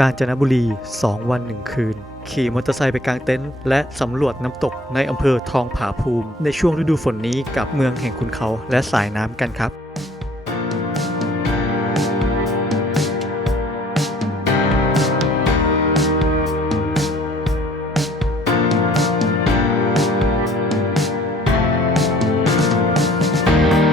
กาญจนบุรี 2 วัน 1 คืน ขี่มอเตอร์ไซค์ไปกลางเต็นท์และสำรวจน้ำตกในอำเภอทองผาภูมิ ในช่วงฤดูฝนนี้กับเมืองแห่งคุณเขาและสายน้ำกันครับ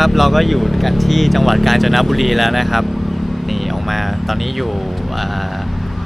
นะครับ เราก็อยู่กันที่จังหวัดกาญจนบุรีแล้วนะครับ นี่ออกมาตอนนี้อยู่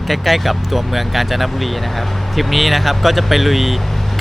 ใกล้ๆกับตัวเมืองกาญจนบุรีนะครับทริปนี้นะครับก็จะไปลุย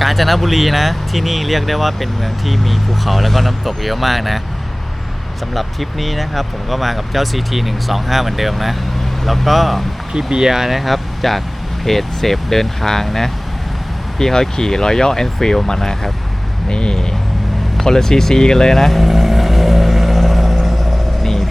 กาญจนบุรีนะที่นี่เรียกได้ว่าเป็นเมืองที่มีภูเขาแล้วก็น้ำตกเยอะมากนะสำหรับทริปนี้นะครับ ผมก็มากับเจ้า CT 125เหมือนเดิมนะ แล้วก็พี่เบียร์นะครับจากเพจเสพเดินทางนะพี่เขาขี่ Royal Enfield มานะครับ นี่คนละซีซีกันเลยนะ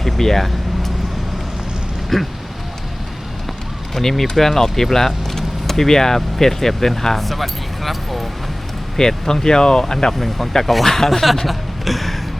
พี่เบียร์ วันนี้มีเพื่อนออกทริปแล้ว พี่เบียร์เพจเสพเดินทาง สวัสดีครับผมเพจท่องเที่ยวอันดับหนึ่งของจักรวาล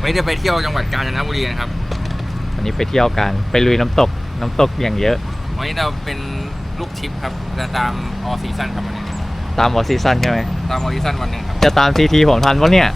ไม่ได้ไปเที่ยวจังหวัดกาญจนบุรีนะครับ วันนี้ไปเที่ยวกัน ไปลุยน้ำตก น้ำตกอย่างเยอะ วันนี้เราเป็นลูกทริปครับจะตามออซีซั่นครับวันนี้ ตามวอซีซันใช่ไหม ตามออซีซั่นวันหนึ่งครับ จะตามซีทีผมทันปะเนี่ย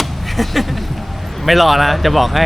ไม่รอนะ จะบอกให้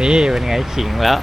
นี่เป็นไงขิงแล้ว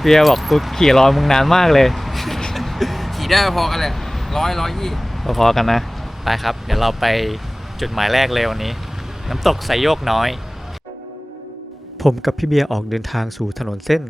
เบียร์บอกกูขี่รอมึงนานมากเลย ขี่ได้พอกันแหละร้อยร้อยยี่พอๆกันนะ ไปครับ เดี๋ยวเราไปจุดหมายแรกเลยวันนี้ น้ำตกไซโยกน้อย ผมกับพี่เบียร์ออกเดินทางสู่ถนนเส้น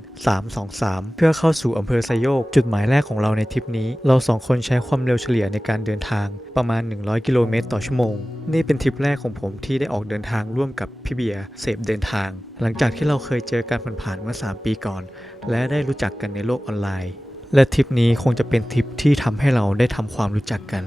323 เพื่อเข้าสู่อำเภอไซโยก จุดหมายแรกของเราในทริปนี้ เราสองคนใช้ความเร็วเฉลี่ยในการเดินทางประมาณ 100 กิโลเมตรต่อชั่วโมง นี่เป็นทริปแรกของผมที่ได้ออกเดินทางร่วมกับพี่เบียร์เสพเดินทาง หลังจากที่เราเคยเจอกันผ่านๆเมื่อ 3 ปีก่อน และได้รู้จักกันในโลกออนไลน์ และทริปนี้คงจะเป็นทริปที่ทำให้เราได้ทำความรู้จักกัน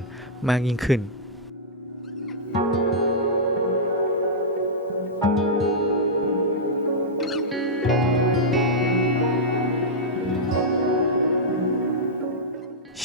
มากยิ่งขึ้น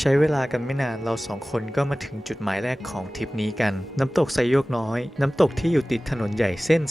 ใช้เวลากันไม่นานเราสองคนก็มาถึงจุดหมายแรกของทริปนี้กัน น้ำตกไซโยกน้อย น้ำตกที่อยู่ติดถนนใหญ่เส้น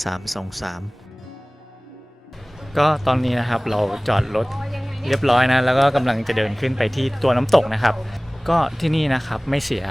323 ก็ตอนนี้นะครับเราจอดรถเรียบร้อยนะ แล้วก็กำลังจะเดินขึ้นไปที่ตัวน้ำตกนะครับ ก็ที่นี่นะครับไม่เสีย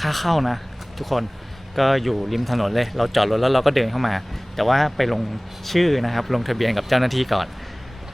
ค่าเข้านะ ทุกคนก็อยู่ริมถนนเลย เราจอดรถแล้วเราก็เดินเข้ามา แต่ว่าไปลงชื่อนะครับ ลงทะเบียนกับเจ้าหน้าที่ก่อน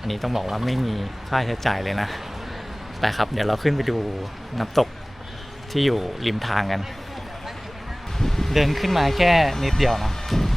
อันนี้ต้องบอกว่าไม่มีค่าใช้จ่ายเลยนะ ไปครับ เดี๋ยวเราขึ้นไปดูน้ำตกที่อยู่ริมทางกัน เดินขึ้นมาแค่นิดเดียวนะ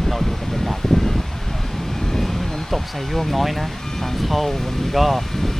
เราดูบรรยากาศนี่น้ำตกไซโยกน้อยนะ ทางเข้าวันนี้ก็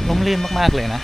ร่มรื่นมาก ๆ เลยนะ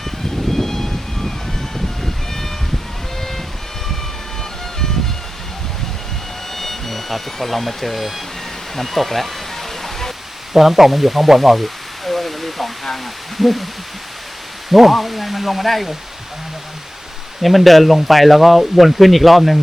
นี่ครับทุกคนเรามาเจอน้ำตกแล้วตัวน้ำตกมันอยู่ข้างบนเปล่าพี่เออมันมีสองทางอะ นู่นอ๋อไม่เป็นไรมันลงมาได้อยู่นี่มันเดินลงไปแล้วก็วนขึ้นอีกรอบนึง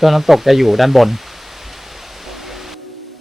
ตัวน้ำตกจะอยู่ด้านบน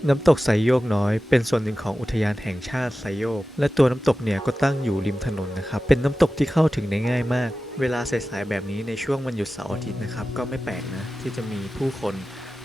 น้ำตกไซโยกน้อย เป็นส่วนหนึ่งของอุทยานแห่งชาติไซโยก และตัวน้ำตกเนี่ยก็ตั้งอยู่ริมถนนนะครับ เป็นน้ำตกที่เข้าถึงได้ง่ายมาก เวลาสายๆแบบนี้ในช่วงวันหยุดเสาร์อาทิตย์นะครับ ก็ไม่แปลกนะ ที่จะมีผู้คน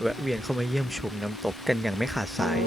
แวะเวียนเข้ามาเยี่ยมชมน้ำตกกันอย่างไม่ขาดสาย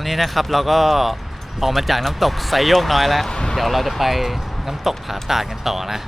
อนนี้นะครับเราก็ออกมาจากน้ำตกไซโยกน้อยแล้ว เดี๋ยวเราจะไปน้ำตกผาตาดกันต่อนะ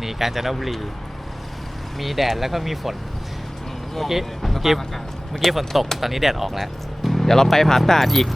นี่กาญจนบุรี มีแดดแล้วก็มีฝน เมื่อกี้เมื่อกี้เมื่อกี้ฝนตกตอนนี้แดดออกแล้ว เดี๋ยวเราไปผาตาดอีก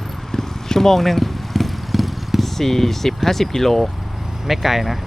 ชั่วโมงหนึ่ง40 50กิโลไม่ไกลนะ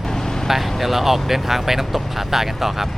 ไป เดี๋ยวเราออกเดินทางไปน้ำตกผาตาดกันต่อครับ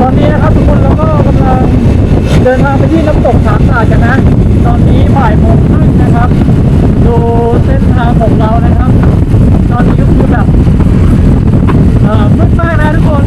ตอนนี้นะครับ กคนเราก็กำลังเดินทางไปที่น้ำตกผาตาดกันนะ ตอนนี้ายโมงครึ่งนะครับ ดูเส้นทางของเรานะครับ ตอนนี้ก็คือแบบเอ่อมืดมากนะทุกคน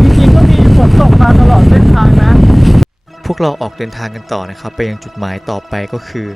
จริงๆก็มีฝนตกมาตลอดเส้นทางนะ พวกเราออกเดินทางกันต่อนะครับ ไปยังจุดหมายต่อไปก็คือ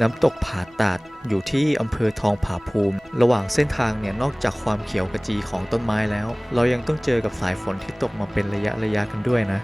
น้ำตกผาตาดอยู่ที่อำเภอทองผาภูมิ ระหว่างเส้นทางเนี่ยนอกจากความเขียวกระจีของต้นไม้แล้ว เรายังต้องเจอกับสายฝนที่ตกมาเป็นระยะระยะกันด้วยนะ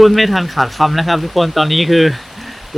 พูดไม่ทันขาดคำนะครับ ทุกคนตอนนี้คือ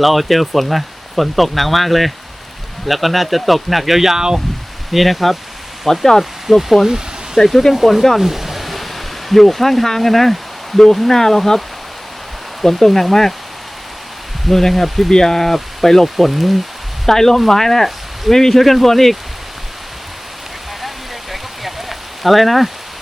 เราเจอฝนนะฝนตกหนักมากเลย แล้วก็น่าจะตกหนักยาวๆ นี่นะครับ ขอจอดหลบฝนใส่ชุดกันฝนก่อน อยู่ข้างทางกันนะ ดูข้างหน้าเราครับ ฝนตกหนักมากนู่นนะครับพี่เบียร์ไปหลบฝนใต้ร่มไม้แล้วไม่มีชุดกันฝนอีกมีเฉยๆก็เปียกแล้วเนี่ยอะไรนะ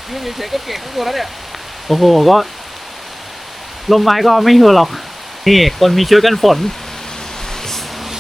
ยืนเฉยๆก็เปียกทั้งตัวแล้วเนี่ย โอ้โห ก็ ลมไม้ก็ไม่อยู่หรอก นี่คนมีชุดกันฝน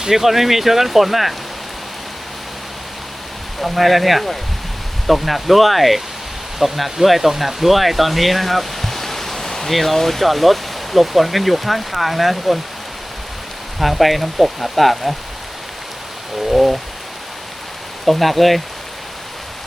มีคนไม่มีชุดกันฝนน่ะทำไงล่ะเนี่ย ตกหนักด้วย ตกหนักด้วย ตกหนักด้วยตอนนี้นะครับ นี่เราจอดรถหลบฝนกันอยู่ข้างทางนะทุกคน ทางไปน้ำตกผาตากนะ โอ้ตกหนักเลย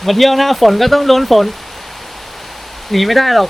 มาเที่ยวหน้าฝนก็ต้องโดนฝนหนีไม่ได้หรอก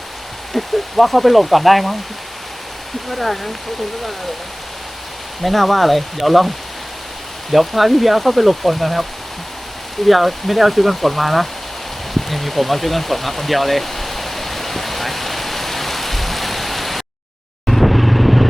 ว่าเขาไปหลบก่อนได้มั้ง ไม่ได้นะเขาคงไม่ได้หรอกไม่น่าว่าเลย เดี๋ยวลอง เดี๋ยวพาพี่เบียร์เข้าไปหลบฝนกันครับ พี่เบียร์ไม่ได้เอาชุดกันฝนมานะนี่มีผมเอาชุดกันฝนมาคนเดียวเลยไป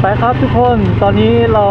ไปครับทุกคน ตอนนี้เรา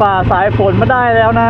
ฝ่าสายฝนมาได้แล้วนะ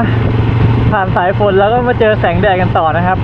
ผ่านสายฝนแล้วก็มาเจอแสงแดดกันต่อนะครับ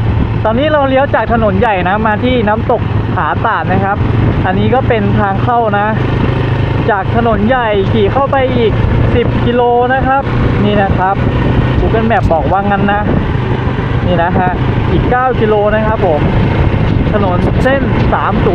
ตอนนี้เราเลี้ยวจากถนนใหญ่นะ มาที่น้ำตกผาตาดนะครับ อันนี้ก็เป็นทางเข้านะ จากถนนใหญ่ขี่เข้าไปอีก 10 กิโลนะครับ นี่นะครับ Google Map บอกว่างั้นนะ นี่นะฮะ อีก 9 กิโลนะครับผม ถนนเส้น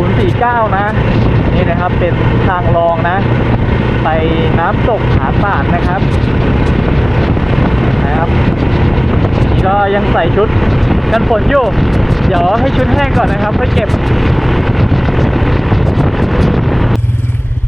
3049 นะ นี่นะครับเป็นทางรองนะ ไปน้ำตกผาตาดนะครับ นะครับนี่ก็ยังใส่ชุดกันฝนอยู่ เดี๋ยวให้ชุดแห้งก่อนนะครับค่อเก็บ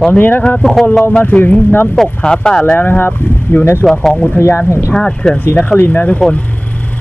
ตอนนี้นะครับทุกคนเรามาถึงน้ำตกผาตาดแล้วนะครับ อยู่ในส่วนของอุทยานแห่งชาติเขื่อนศรีนครินทร์นะทุกคน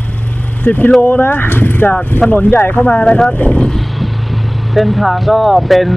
10 กิโลนะ จากถนนใหญ่เข้ามานะครับ เส้นทางก็เป็น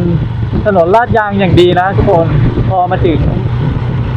ถนนลาดยางอย่างดีนะ ทุกคนพอมาถึง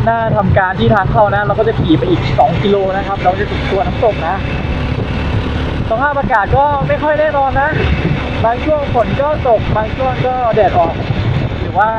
หน้าทำการที่ทางเข้านะ เราก็จะขี่ไปอีก 2 กิโลนะครับ เราจะถึงตัวน้ำตกนะสภาพอากาศก็ไม่ค่อยแน่นอนนะ บางช่วงฝนก็ตก บางช่วงก็แดดออก ว่า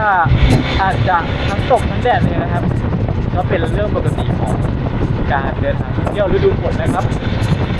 อาจจะทั้งตกทั้งแดดเลยนะครับ ก็เป็นเรื่องปกติของการเดินทางเที่ยวฤดูฝนนะครับ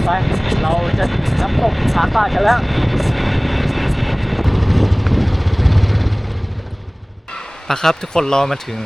ไปเราจะถึงน้ำตกผาตากันแล้วปะครับทุกคนเรามาถึง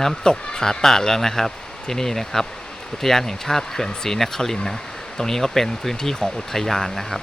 น้ำตกผาตาดแล้วนะครับ ที่นี่นะครับ อุทยานแห่งชาติเขื่อนศรีนครินทร์นะตรงนี้ก็เป็นพื้นที่ของอุทยานนะครับ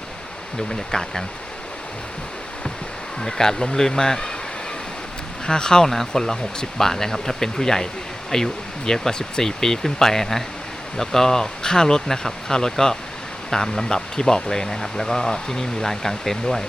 ดูบรรยากาศกันบรรยากาศร่มรื่นมาก ค่าเข้านะคนละ 60 บาทนะครับ ถ้าเป็นผู้ใหญ่อายุเยอะกว่า 14 ปีขึ้นไปนะ แล้วก็ค่ารถนะครับ ค่ารถก็ตามลำดับที่บอกเลยนะครับ แล้วก็ที่นี่มีลานกลางเต็นท์ด้วย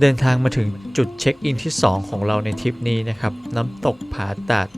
เดินทางมาถึงจุดเช็คอินที่ 2 ของเราในทริปนี้นะครับ น้ำตกผาตาด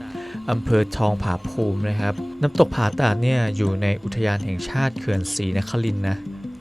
อำเภอทองผาภูมินะครับ น้ำตกผาตาดเนี่ยอยู่ในอุทยานแห่งชาติเขื่อนศรีนครินนะ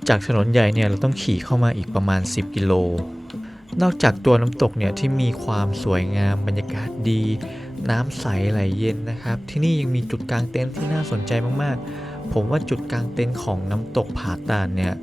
จากถนนใหญ่เนี่ยเราต้องขี่เข้ามาอีกประมาณ 10 กิโล นอกจากตัวน้ำตกเนี่ยที่มีความสวยงามบรรยากาศดี น้ำใสไหลเย็นนะครับ ที่นี่ยังมีจุดกลางเต็นท์ที่น่าสนใจมากๆ ผมว่าจุดกลางเต็นท์ของน้ำตกผาตานเนี่ย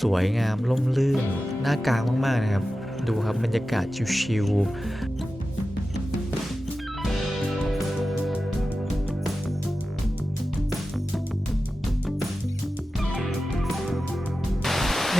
สวยงามล่มลื่นน่ากลางมากๆนะครับ ดูครับบรรยากาศชิวๆ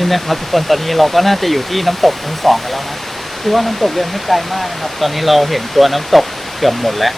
นี่นะครับทุกคนตอนนี้เราก็น่าจะอยู่ที่น้ำตกทั้งสองกันแล้วนะคือว่าน้ำตกเดินไม่ไกลมากนะครับ ตอนนี้เราเห็นตัวน้ำตกเกือบหมดแล้ว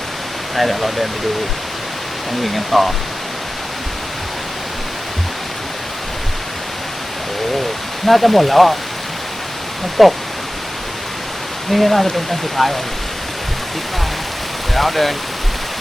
ได้เดี๋ยวเราเดินไปดูตรงอื่นกันต่อโอ้น่าจะหมดแล้วน้ำตก นี่น่าจะเป็นครั้งสุดท้ายของคิดว่านะเดี๋ยวเราเดิน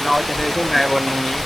เราจะเดินขึ้นไปบนตรงนี้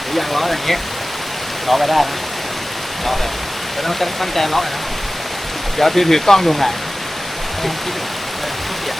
หรือยังล้ออย่างเงี้ยล้อไปได้นะล้อเลย เดี๋ยวเราจะตั้งใจล้อหน่อยนะเดี๋ยวถือถือกล้องดูหน่อยคิดถึงเออขี้เกียจ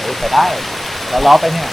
เฮ้ยไปได้ เราล้อไปเนี่ย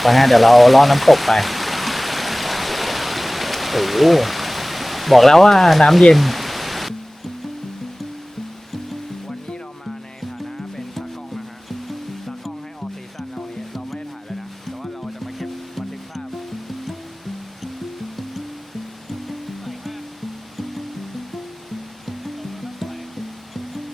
ไปฮะเดี๋ยวเราล้อน้ำตกไปโอ้โหบอกแล้วว่าน้ำเย็นวัน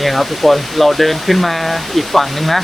นี่ครับทุกคนเราเดินขึ้นมาอีกฝั่งหนึ่งนะ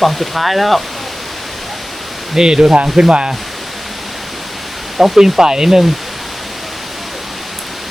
ฝั่งสุดท้ายแล้ว นี่ดูทางขึ้นมา ต้องปีนป่ายนิดนึง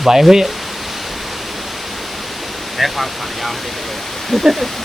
ไหวไหมพี่ใช้ความขายาวไปเลย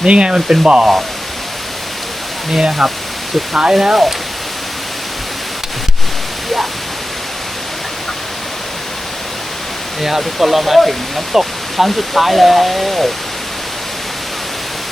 นี่ไงมันเป็นบ่อ นี่นะครับ สุดท้ายแล้ว นี่ครับทุกคนเรามาถึงน้ำตก ชั้นสุดท้ายแล้ว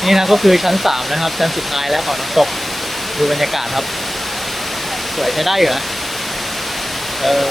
นี่นะก็คือชั้นสามนะครับ ชั้นสุดท้ายแล้วของน้ำตกดูบรรยากาศครับ สวยใช้ได้อยู่นะเออ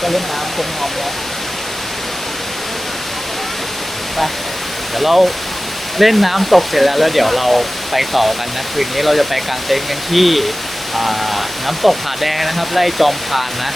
ก็เล่นน้ำคงงอมแล้วไปเดี๋ยวเราเล่นน้ำตกเสร็จแล้วแล้วเดี๋ยวเราไปต่อกันนะคืนนี้เราจะไปกางเต็นท์กันที่น้ำตกผาแดงนะครับ ไล่จอมพานนะ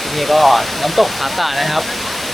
ที่นี่ก็น้ำตกผาตานะครับ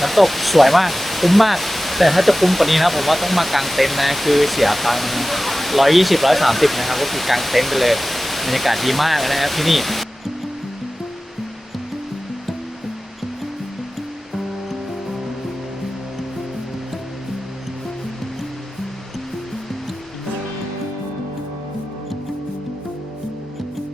น้ำตกสวยมาก คุ้มมาก แต่ถ้าจะคุ้มกว่านี้นะผมว่าต้องมากางเต็นท์นะคือเสียตังค์ร้อยยี่สิบร้อยสามสิบนะครับก็คือกางเต็นท์ไปเลยบรรยากาศดีมากนะครับที่นี่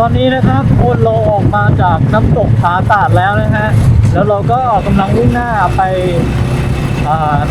ตอนนี้นะครับทุกคนเราออกมาจากน้ำตกผาตาดแล้วนะฮะ แล้วเราก็กำลังวิ่งหน้าไป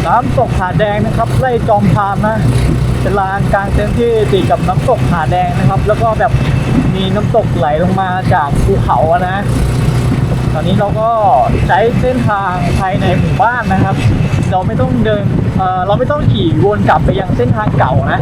น้ำตกผาแดงนะครับไล่จอมพานนะเป็นลานกลางเต็นท์ที่ติดกับน้ำตกผาแดงนะครับ แล้วก็แบบมีน้ำตกไหลลงมาจากภูเขาอะนะ ตอนนี้เราก็ใช้เส้นทางภายในหมู่บ้านนะครับ เราไม่ต้องเดินเเราไม่ต้องขี่วนกลับไปยังเส้นทางเก่านะ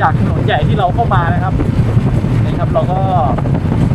จากถนนใหญ่ที่เราเข้ามานะครับนี่ครับเราก็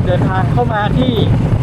เดินทางเข้ามาที่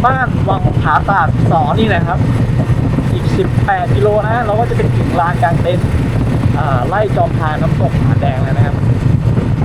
บ้านวังผาตาดสอนี่แหละครับ อีก 18 กิโลนะ เราก็จะเป็นถึงลานกลางเต็นท์ไล่จอมพานน้ำตกผาแดงแล้วนะครับ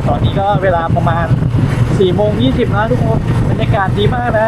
ตอนนี้ก็เวลาประมาณ4โมง20นะทุกคนบรรยากาศดีมากนะ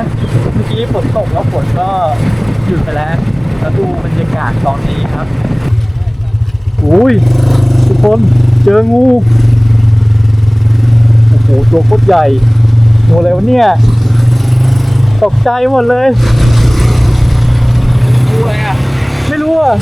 เมื่อกี้ฝนตกแล้วฝนก็หยุดไปแล้ว แล้วดูบรรยากาศตอนนี้ครับอุ้ยทุกคนเจองู โอ้โหตัวโคตรใหญ่งูอะไรวะเนี่ย ตกใจหมดเลยดูอะไรอะไม่รู้อะ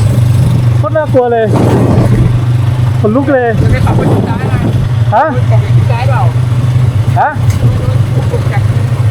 โคตรน่ากลัวเลยขนลุกเลยจะไปขับไปชิดซ้ายนะฮะขับไปชิดซ้ายเปล่าฮะขับจาก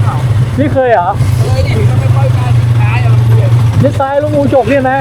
เปล่านี่เคยเหรอเลยเนี่ยต้องไม่ค่อยกล้าชิดซ้ายอะมันเบียดนี่ซ้ายลูกงูจกเนี่ยนะ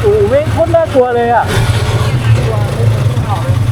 โอ้โหแม่งโคตรน่ากลัวเลยอะ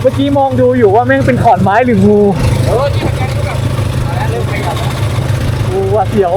เมื่อกี้มองดูอยู่ว่าแม่งเป็นขอนไม้หรืองูเออนี่เหมือนกันก็ ว่าเสียว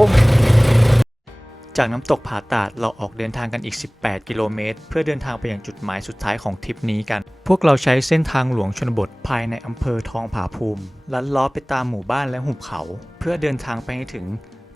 จากน้ำตกผาตาดเราออกเดินทางกันอีก 18 กิโลเมตร เพื่อเดินทางไปยังจุดหมายสุดท้ายของทริปนี้กัน พวกเราใช้เส้นทางหลวงชนบทภายในอำเภอทองผาภูมิ ลัดล้อไปตามหมู่บ้านและหุบเขา เพื่อเดินทางไปให้ถึง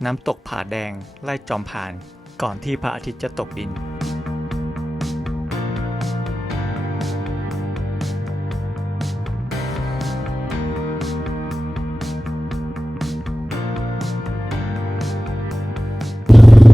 น้ำตกผาแดง ไล่จอมพาน ก่อนที่พระอาทิตย์จะตกดิน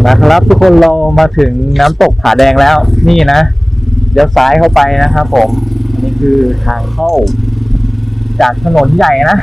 นะครับ ทุกคนเรามาถึงน้ำตกผาแดงแล้วนี่นะ เดี๋ยวซ้ายเข้าไปนะครับผม อันนี้คือทางเข้า จากถนนใหญ่นะ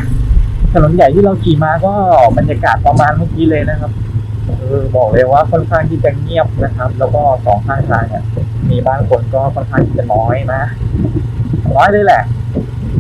ถนนใหญ่ที่เราขี่มาก็บรรยากาศประมาณเมื่อกี้เลยนะครับเออบอกเลยว่าค่อนข้างที่จะเงียบนะครับ แล้วก็สองข้างทางเนี่ยมีบ้านคนก็ค่อนข้างที่จะน้อยนะน้อยเลยแหละ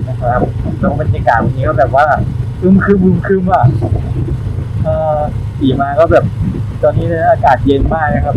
นะครับแล้วบรรยากาศวันนี้ก็แบบว่าอึมครึมอึมครึมอะเออขี่มาก็แบบ ตอนนี้อากาศเย็นมากนะครับ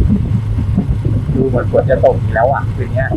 ดูเหมือนฝนจะตกอีกแล้วอะคืนนี้ย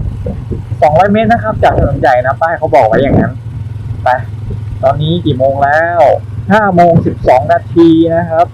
200เมตรนะครับ จากถนนใหญ่นะป้ายเขาบอกไว้อย่างนั้นไปตอนนี้กี่โมงแล้ว5โมง12นาทีนะครับ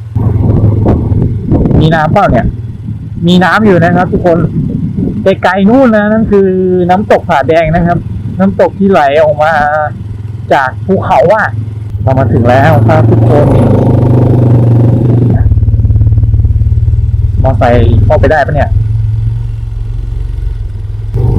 มีน้ำเปล่าเนี่ย มีน้ำอยู่นะครับ ทุกคนไกลๆนู่นนะนั่นคือ น้ำตกผาแดงนะครับ น้ำตกที่ไหลออกมา จากภูเขาอะเรามาถึงแล้วครับทุกคนม อไซค์เข้าไปได้ปะเนี่ย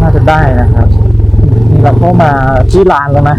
น่าจะได้นะครับ นี่เราเข้ามาที่ลานแล้วนะ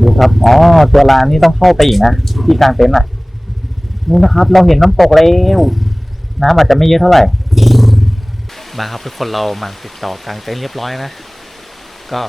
ดูครับ อ๋อ ตัวลานนี่ต้องเข้าไปอีกนะ ที่กลางเต็นท์อะ นี่นะครับ เราเห็นน้ำตกแล้ว น้ำอาจจะไม่เยอะเท่าไหร่ มาครับทุกคนเรามาติดต่อกางเต็นท์เรียบร้อยนะ ก็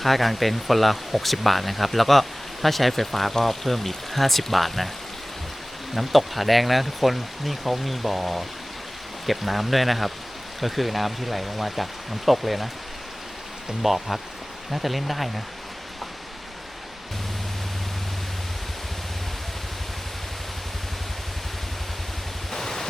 ค่ากางเต็นท์คนละ 60 บาทนะครับ แล้วก็ถ้าใช้ไฟฟ้าก็เพิ่มอีก 50 บาทนะ น้ำตกผาแดงนะทุกคนนี่เขามีบ่อเก็บน้ำด้วยนะครับ ก็คือน้ำที่ไหลลงมาจากน้ำตกเลยนะ เป็นบ่อพัก น่าจะเล่นได้นะ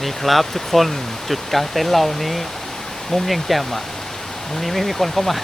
นี่ครับทุกคนจุดกลางเต็นท์เรานี้ มุมยังแจ่มอะมุมนี้ไม่มีคนเข้ามา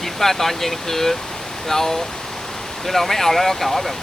คิดว่าตอนเย็นคือเราคือเราไม่เอาแล้วเรากล่าวว่าแบบ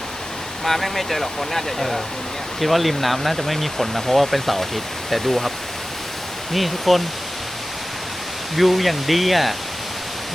มาแม่งไม่เจอหรอกคนน่าจะเยเอออะอย่า คิดว่าริมน้ำน่าจะไม่มีคนนะเพราะว่าเป็นเสาร์อาทิตย์แต่ดูครับ นี่ทุกคนวิวอย่างดีอะ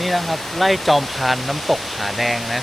นี่นะครับ ไล่จอมพานน้ำตกผาแดงนะ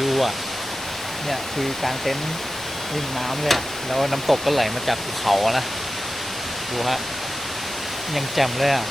ดูอะเนี่ยคือกลางเต็นท์ริมน้ำเลยอะแล้วน้ำตกก็ไหลมาจากภูเขาอะนะดูฮะยังแจ่มเลยอะ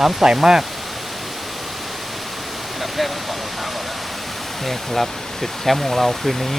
น้ำใสมากแบบแรกต้องถอดรองเท้าก่อนแล้วนี่ครับจุดแคมป์ของเราคืนนี้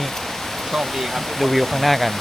โชคดีครับดูวิวข้างหน้ากัน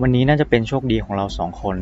วันนี้น่าจะเป็นโชคดีของเราสองคน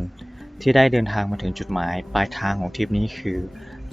ที่ได้เดินทางมาถึงจุดหมาย ปลายทางของทริปนี้คือ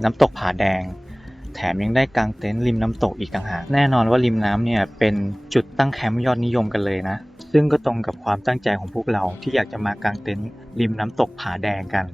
น้ำตกผาแดง แถมยังได้กางเต็นท์ริมน้ำตกอีกต่างหากแน่นอนว่าริมน้ำเนี่ยเป็นจุดตั้งแคมป์ยอดนิยมกันเลยนะ ซึ่งก็ตรงกับความตั้งใจของพวกเราที่อยากจะมากางเต็นท์ริมน้ำตกผาแดงกัน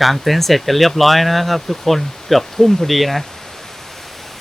กางเต็นท์เสร็จกันเรียบร้อยนะครับ ทุกคนเกือบทุ่มพอดีนะ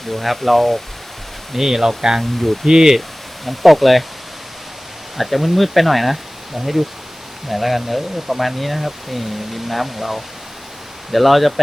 ดูครับเรานี่เรากางอยู่ที่น้ำตกเลย อาจจะมืดๆไปหน่อยนะเดี๋ยวให้ดูหน่อยแล้วกันเออประมาณนี้นะครับนี่ริมน้ำของเรา เดี๋ยวเราจะไป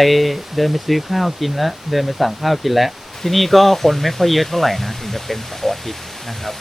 เดินไปซื้อข้าวกินแล้วเดินไปสั่งข้าวกินแล้ว ที่นี่ก็คนไม่ค่อยเยอะเท่าไหร่นะถึงจะเป็นเสาร์อาทิตย์นะครับ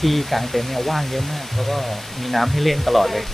ที่กางเต็นท์เนี่ยว่างเยอะมาก แล้วก็มีน้ำให้เล่นตลอดเลย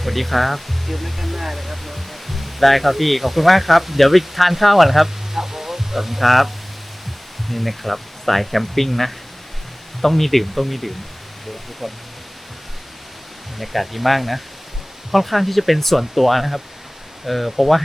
สวัสดีครับยืมไม่กันได้เลยครับน้องครับ ได้ครับพี่ขอบคุณมากครับ เดี๋ยวไปทานข้าวก่อนครับครับผมขอบคุณครับนี่นะครับ สายแคมปิ้งนะ ต้องมีดื่มต้องมีดื่มดูทุกคนบรรยากาศดีมากนะ ค่อนข้างที่จะเป็นส่วนตัวนะครับเออเพราะว่า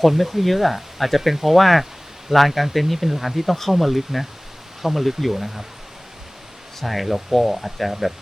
คนไม่ค่อยเยอะอะ อาจจะเป็นเพราะว่าลานกลางเต็นท์นี่เป็นลานที่ต้องเข้ามาลึกนะ เข้ามาลึกอยู่นะครับ ใช่แล้วก็อาจจะแบบ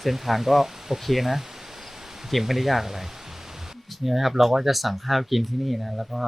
เส้นทางก็โอเคนะจริงไม่ได้ยากอะไร เนี่ยนะครับเราก็จะสั่งข้าวกินที่นี่นะ แล้วก็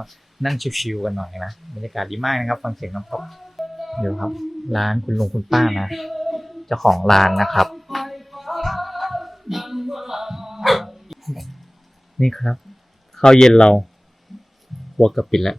นั่งชิวๆกันหน่อยนะบรรยากาศดีมากนะครับ ฟังเสียงน้ำตกเดี๋ยวครับ ร้านคุณลุงคุณป้านะเจ้าของร้านนะครับ นี่ครับข้าวเย็นเราวัวกระปิดแล้ว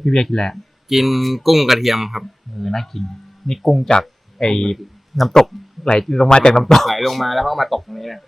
พี่เบียร์กินแล้วกินกุ้งกระเทียมครับเออน่ากิน นี่กุ้งจากไอ้น้ำตกไหลลงมาจากน้ำตกไหลลงมาแล้วก็มาตกตรงนี้เนี่ย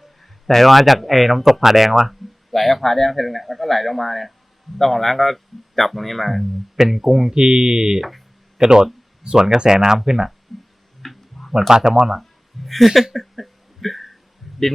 ไหลลงมาจากไอ้น้ำตกผาแดงวะไหลจากผาแดงเสร็จเนี่ยแล้วก็ไหลลงมาเนี่ยเจ้าของร้านก็จับตรงนี้มาอืมเป็นกุ้งที่กระโดดสวนกระแสน้ำขึ้นอะ เหมือนปลาแซลมอนอะ ดิน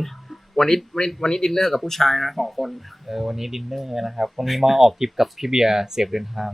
วันนี้วันนี้วันนี้ดินเนอร์กับผู้ชายนะสองคน เออวันนี้ดินเนอร์นะครับวันนี้มาออกทริปกับพี่เบียร์เสียบเดินทาง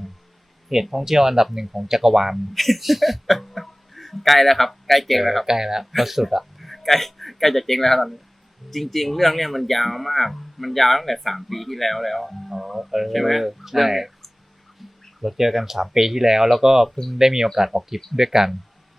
เหตุท่องเที่ยวอันดับหนึ่งของจักรวาลใกล้แล้วครับ ใกล้เก่งแล้วครับ ใกล้แล้วก็สุดอะ ใกล้ใกล้จะเก่งแล้วครับตอนนี้ จริง ๆ เรื่องเนี้ยมันยาวมาก มันยาวตั้งแต่สามปีที่แล้วแล้ว อ๋อเออใช่ไหมใช่เราเจอกันสามปีที่แล้ว แล้วก็เพิ่งได้มีโอกาสออกทริปด้วยกัน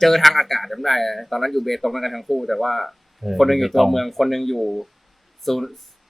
เจอทางอากาศจำได้ ตอนนั้นอยู่เบตงด้วยกันทั้งคู่ แต่ว่าเออคนหนึงอยู่ตัวเมืองคนหนึงอยู่ซูน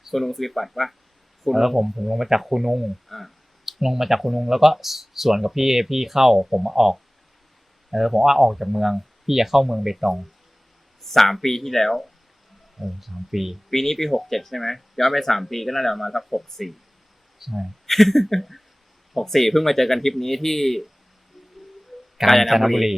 ซูนุงซีปัตปะคุณแล้วผมผมลงมาจากคูนุงอ่าลงมาจากคูนุงแล้วก็สวนกับพี่พี่เข้า ผมมาออก เออผมว่าออกจากเมือง พี่จะเข้าเมืองเบตงสามปีที่แล้ว โอ้สามปี ปีนี้ปีหกเจ็ดใช่ไหมย้อนไปสามปีก็น่าจะประมาณสักหกสี่ใช่หกสี่เพิ่งมาเจอกันทริปนี้ที่ กาญจนบุรี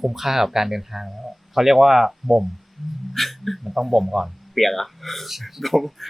คุ้มค่ากับการเดินทางแล้วเขาเรียกว่าบ่ม มันต้องบ่มก่อน เปียกอะ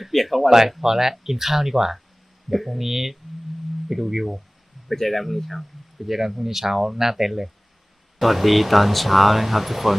เปียกทั้งวันไปเลยพอแล้วกินข้าวดีกว่า เดี๋ยวพรุ่งนี้ไปดูวิว ไปเจอกันพรุ่งนี้เช้า ไปเจอกันพรุ่งนี้เช้าหน้าเต็นท์เลย สวัสดีตอนเช้านะครับทุกคน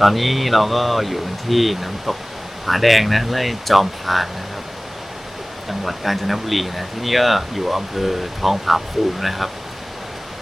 ตอนนี้เราก็อยู่กันที่น้ำตก ผาแดงนะไล่จอมพานนะครับ จังหวัดกาญจนบุรีนะที่นี่ก็อยู่อำเภอทองผาภูมินะครับ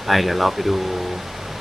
ไปเดี๋ยวเราไปดู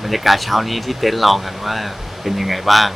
บรรยากาศเช้านี้ที่เต็นท์เรากันว่าเป็นยังไงบ้าง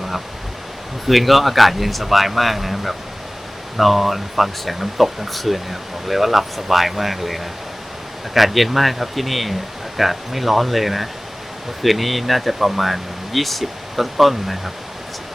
นะครับเมื่อคืนก็อากาศเย็นสบายมากนะแบบนอนฟังเสียงน้ำตกทั้งคืนนะครับบอกเลยว่าหลับสบายมากเลยนะอากาศเย็นมากครับที่นี่อากาศไม่ร้อนเลยนะ เมื่อคืนนี้น่าจะประมาณ 20 ต้นๆนะครับ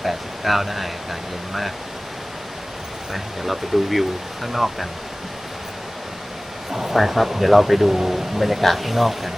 8-9 ได้อากาศเย็นมากนะเดี๋ยวเราไปดูวิวข้างนอกกัน ไปครับ เดี๋ยวเราไปดูบรรยากาศข้างนอกกัน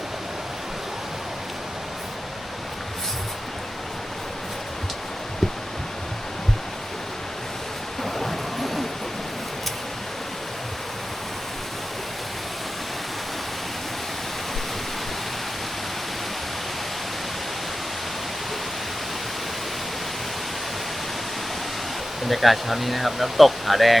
บ รรยากาศเช้านี้นะครับ น้ำตกผาแดง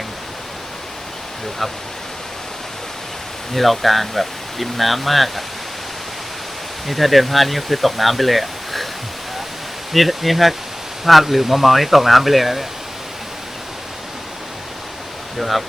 ดูครับ นี่เรากลางแบบริมน้ำมากอะ นี่ถ้าเดินพลาดนี่ก็คือตกน้ำไปเลยอะ นี่นี่ถ้าพลาดหรือมาเมานี่ตกน้ำไปเลยนะเนี่ยดูครับ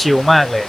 ชิลมากเลย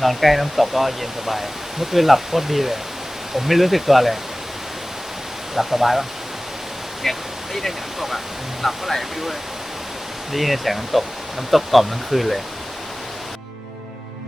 นอนใกล้น้ำตกก็เย็นสบาย เมื่อคืนหลับโคตรดีเลย ผมไม่รู้สึกตัวเลย หลับสบายปะเนี่ยได้ยินเสียงน้ำตกอะหลับเมื่อไหร่ยังไม่รู้เลย ได้ยินเสียงน้ำตก น้ำตกกล่อมทั้งคืนเลย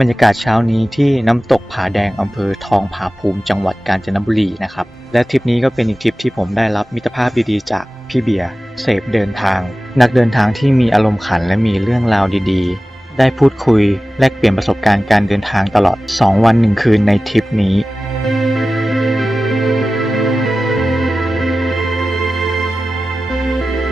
บรรยากาศเช้านี้ที่น้ำตกผาแดงอำเภอทองผาภูมิจังหวัดกาญจนบุรีนะครับ และทริปนี้ก็เป็นอีกทริปที่ผมได้รับมิตรภาพดีๆจากพี่เบียร์เสพเดินทาง นักเดินทางที่มีอารมณ์ขันและมีเรื่องราวดีๆ ได้พูดคุยแลกเปลี่ยนประสบการณ์การเดินทางตลอด 2 วัน 1 คืนในทริปนี้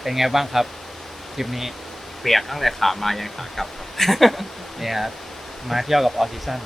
เป็นไงบ้างครับทริปนี้เปียกตั้งแต่ขามายันขากลับครับ เนี่ยครับมาเที่ยวกับออซิซัน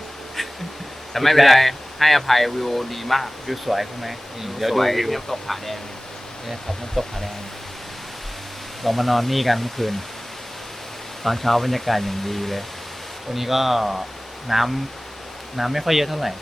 แต่ไม่เป็นไรให้อภัยวิวดีมากวิวสวยใช่ไหมนี่เดี๋ยวสดูวยวิวน้ำตกผาแดงเลยเนี่ยครับน้ำตกผาแดงเรามานอนนี่กันเมื่อคืน ตอนเช้าบรรยากาศอย่างดีเลย วันนี้ก็น้ำน้ำไม่ค่อยเยอะเท่าไหร่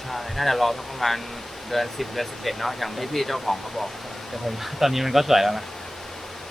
ใช่น่าจะรอสักประมาณเดือนสิบเดือนสิบเอ็ดเนาะอย่างที่พี่เจ้าของเขาบอก แต่ผมว่าตอนนี้มันก็สวยแล้วนะ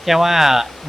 แค่ว่า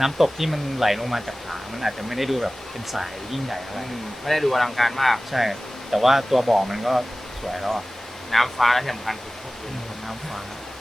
น้ำตกที่มันไหลลงมาจากผา มันอาจจะไม่ได้ดูแบบเป็นสายยิ่งใหญ่อะไร อืมไม่ได้ดูอลังการมาก ใช่ แต่ว่าตัวบ่อมันก็สวยแล้วอะน้ำฟ้าและที่สำคัญคือโคตรเย็นน้ำฟ้า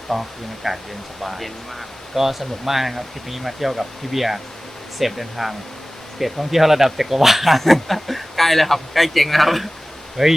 ตอนคืนอากาศเย็นสบาย เย็นมาก ก็สนุกมากนะครับทริปนี้มาเที่ยวกับพี่เบียร์เสพเดินทางเปรียบท่องเที่ยวระดับจักรวาล ใกล้เลยครับ ใกล้เจ๊งนะครับ เฮ้ย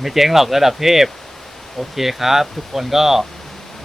ไม่เจ๊งหรอกระดับเทพ โอเคครับ ทุกคนก็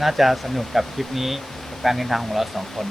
น่าจะสนุกกับทริปนี้กับการเดินทางของเราสองคน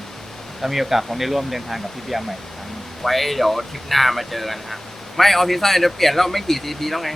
ถ้ามีโอกาสคงได้ร่วมเดินทางกับพี่เบียร์ใหม่อีกครั้งหนึ่งไว้เดี๋ยวทริปหน้ามาเจอกันฮะไม่ออฟฟิศจะเปลี่ยนแล้วไม่กี่ซีพีแล้วไง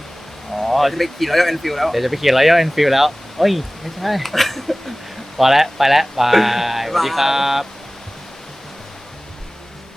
อ๋อจะไปขี่รถยนต์เอ็นฟิลแล้ว เดี๋ยวจะไปขี่รอยย่อเอ็นฟิลแล้วเอ้ย ไม่ใช่ พอแล้ว ไปแล้วบายสวัสดีครับ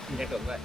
มีกระจกด้วยจะไปไงต่อ